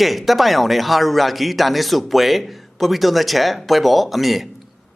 ကဲတပ်ပိုင်အောင်နဲ့ဟာရူရာဂီတာနစ်စုပွဲပွဲပြီးသုံးသက်ချက်ပွဲပေါ်အမြင်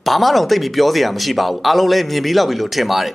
ဘာမှတော့သိပ်ပြီးပြောစရာမရှိပါဘူးအားလုံးလည်းမြင်ပြီးလောက်ပြီလို့ထင်ပါတယ်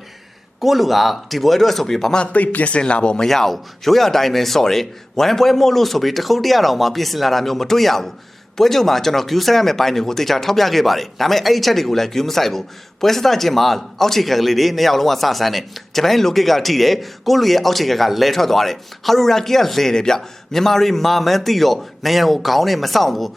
ကိုလူကဒီပွဲအတွက်ဆိုပြီးဘာမှသိပ်ပြင်ဆင်လာပေါ်မရဘူးရိုးရအတိုင်းပဲစော့တယ်ဝမ်ပွဲမို့လို့ဆိုပြီးတခုတ်တရတောင်မှပြင်ဆင်လာတာမျိုးမတွေ့ရဘူး ပွဲကြုံမှာကျွန်တော် queue ဆက်ရမယ့်ပိုင်းတွေကိုတေချာထောက်ပြခဲ့ပါတယ်ဒါပေမဲ့အဲ့ဒီချက်တွေကိုလည်း queue မဆိုင်ဘူးပွဲစတချင်းမှာအောက်ခြေခက်ကလေးတွေနှစ်ယောက်လုံးကစဆန်းတယ်ဂျပန်လိုကစ်ကထိတယ်ကိုလူရဲ့အောက်ခြေခက်ကလဲထွက်သွားတယ်ဟာရူရာကီကလဲတယ်ဗျမြန်မာတွေမာမန်းတိတော့နေရန်ကိုခေါင်းနဲ့မဆောင်ဘူး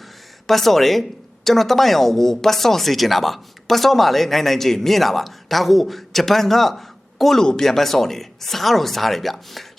ပတ်စော့တယ်ကျွန်တော်တမိုင်အောင်ကိုပတ်စော့စေချင်တာပါပတ်စော့မှလည်းနိုင်နိုင်ချင်းမြင်တာပါဒါကိုဂျပန်က ကိုလူပြန်ပတ်စော့နေတယ်စားတော့စားတယ်ဗျ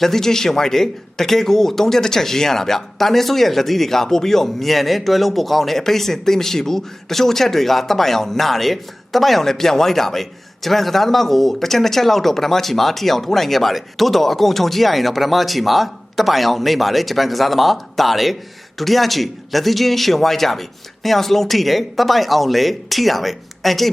လက်သီးချင်းရှင်ဝိုက်တယ်တကယ်ကိုသုံးချက်တစ်ချက်ရင်းရတာဗျတာနေဆုရဲ့လက်သီးတွေကပို့ပြီးတော့မြန်တယ်တွဲလုံးပိုကောင်းတယ်အဖိတ်စင်သိမ့်မရှိဘူးတချို့အချက်တွေကတပ်ပိုင်အောင်နာတယ်တပ်ပိုင်အောင်လည်းပြန်ဝိုက်တာပဲဂျပန်ကစားသမားကိုတစ်ချက်နှစ်ချက်လောက်တော့ပထမချီမှာထိအောင်ထိုးနိုင်ခဲ့ပါတယ်သို့တော့အကုန်ခြုံကြည့်ရရင်တော့ပထမချီမှာတပ်ပိုင်အောင်နေပါတယ်ဂျပန်ကစားသမားတာတယ် ဒုတိယချီလက်သီးချင်းရှင်ဝိုက်ကြပြီနှစ်ယောက်စလုံးထိတယ်တပ်ပိုင်အောင်လည်းထိတာပဲအန်ကျိတ်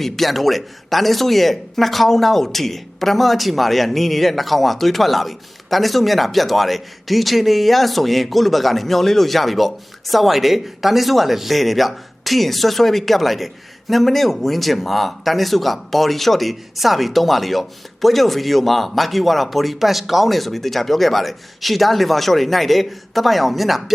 ပြီးပြန်ထိုးတယ်ဒါနေဆုရဲ့နှာခေါင်းသားကိုထိတယ်ပထမအချီမာတွေကနီနေတဲ့နှာခေါင်းကသွေးထွက်လာပြီဒါနေဆုမျက်နှာပြတ်သွားတယ်ဒီအချိန်နေရဆိုရင်ကိုလူဘက်ကနေမျောလေးလို့ရပြီပေါ့စောက်ဝိုက်တယ်ဒါနေဆုကလည်းလဲတယ်ဗျ ထိရင်ဆွဲဆွဲပြီးကပ်ပလိုက်တယ်2မိနစ်ဝင်းချင်မှာဒါနေဆုက body shot တွေစပြီးသုံးပါလေရောပွဲချုပ်ဗီဒီယိုမှာ Maki Wara body punch ကောင်းတယ်ဆိုပြီးတေချာပြောခဲ့ပါတယ်ရှီတာ liver shot တွေနိုင်တယ်တပ်ပိုင်အောင်မျက်နှာပြ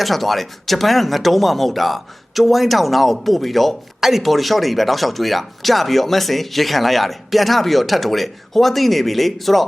တ်ထွက်သွားတယ်ဂျပန်ကငတုံးမှမဟုတ်တာကျိုးဝိုင်းထောင်သားကိုပို့ပြီးတော့အဲ့ဒီ body shot တွေပဲတောက်လျှောက်ကျွေးတာကြပြီးတော့အမတ်စင်ရေခံလိုက်ရတယ်ပြန်ထပြီးတော့ထပ်ထိုးတယ်ဟိုကသိနေပြီလေဆိုတော့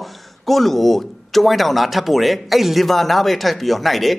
ကိုလူကိုကျိုးဝိုင်းထောင်သားထပ်ပို့တယ်အဲ့ liver နားပဲထပ်ပြီးတော့နှိုက်တယ်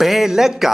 ဘယ်လက်က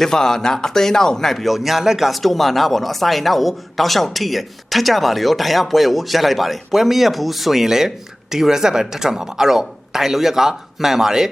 liver နာအသိန်းနာကိုနှိုက်ပြီးတော့ညာလက်က stoma နာပေါ့နော်အစာရင်နာကိုတောက်လျှောက်ထိတယ်ထက်ကြပါလေရောဒိုင်ရပွဲကိုရက်လိုက်ပါတယ်ပွဲမရက်ဘူးဆိုရင်လေဒီ reset ပဲထပ်ထွက်မှာပါအဲ့တော့ဒိုင်လိုရက်ကမှန်ပါတယ်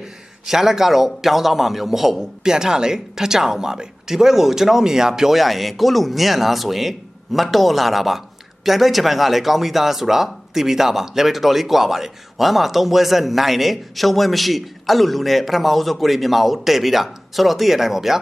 ရလက်ကတော့ပြောင်းသွားမှာမျိုးမဟုတ်ဘူးပြန်ထလဲထက်ကြအောင်ပါပဲဒီပွဲကိုကျွန်တော်အမြင်ကပြောရရင်ကိုလူညံ့လားဆိုရင်မတော်လာတာပါပြိုင်ပွဲဂျပန်ကလည်းကောင်းပြီးသားဆိုတာတည်ပြီးသားပါ level တော်တော်လေးကွာပါတယ်ဝမ်းမှာ၃ပွဲဆက်နိုင်တယ်ရှုံးပွဲမရှိအဲ့လိုလူနဲ့ပထမဆုံးကိုရီမြန်မာကိုတည်ပေးတာဆိုတော့သိရတဲ့အတိုင်းပေါ့ဗျာ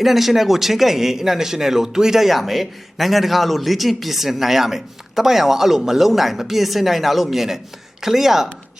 international ကိုချင်းကပ်ရင် international လို့တွေးတတ်ရမယ်နိုင်ငံတကာလို့လေ့ကျင့်ပြင်ဆင်နိုင်ရမယ်တပတ်ရံကအဲ့လိုမလုံနိုင်မပြင်ဆင်နိုင်တာလို့မြင်တယ်ကလေးက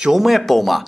ရုံးမဲ့ပုံမှာ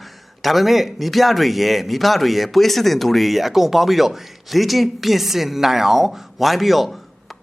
ဒါပေမဲ့မိဖတွေရဲ့မိဖတွေရဲ့ပွေးစစ်တင်သူတွေရဲ့အကုန်ပေါင်းပြီးတော့လေ့ကျင့်ပြင်ဆင်နိုင်အောင်ဝိုင်းပြီးတော့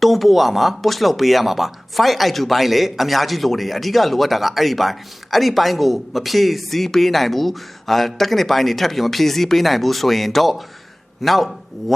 တွန်းပို့ရမှာ push လုပ်ပေးရမှာပါ5 IQ ဘိုင်းလည်းအများကြီးလိုနေတယ်အဓိကလိုအပ်တာကအဲ့ဒီဘိုင်းအဲ့ဒီဘိုင်းကိုမဖြည့်ဆည်းပေးနိုင်ဘူးအာ technical ဘိုင်းတွေထပ်ပြီးမဖြည့်ဆည်းပေးနိုင်ဘူးဆိုရင်တော့ နောက်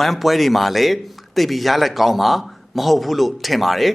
one ပွဲတွေမှာလည်းတိတ်ပြီးရလက်ကောင်းမှာမဟုတ်ဘူးလို့ထင်ပါတယ်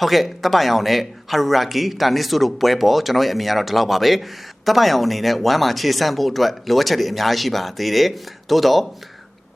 ဟုတ်ကဲ့တပ်ပိုင်အောင်နဲ့ဟာရူရာကီတာနစ်ဆိုတို့ပွဲပေါ်ကျွန်တော်ရဲ့အမြင်ကတော့ဒီလောက်ပါပဲတပ်ပိုင်အောင်အနေနဲ့ဝမ်းမှာခြေဆန့်ဖို့အတွက်လိုအပ်ချက်တွေအများကြီးရှိပါသေးတယ်သို့တော့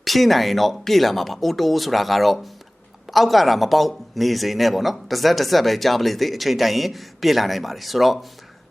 ဖြည့်နိုင်ရင်တော့ပြေးလာမှာပါအိုတိုဆိုတာကတော့အောက်ကတာမပေါက်နေစေနဲ့ပေါ့နော်တစ်စက်တစ်စက်ပဲကြားပလိသေးအချိန်တိုင်ရင်ပြေးလာနိုင်ပါတယ်ဆိုတော့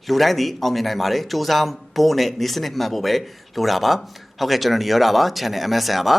လူတိုင်းဒီအောင်မြင်နိုင်ပါတယ်စူးစမ်းဖို့နဲ့နေစနစ်မှန်ဖို့ပဲလိုတာပါ ဟုတ်ကဲ့ကျွန်တော်ညီရောတာပါ channel MSN ပါ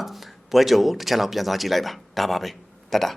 ပွဲကြိုတစ်ချက်လောက်ပြန်သွားကြည့်လိုက်ပါဒါပါပဲတတ်တာ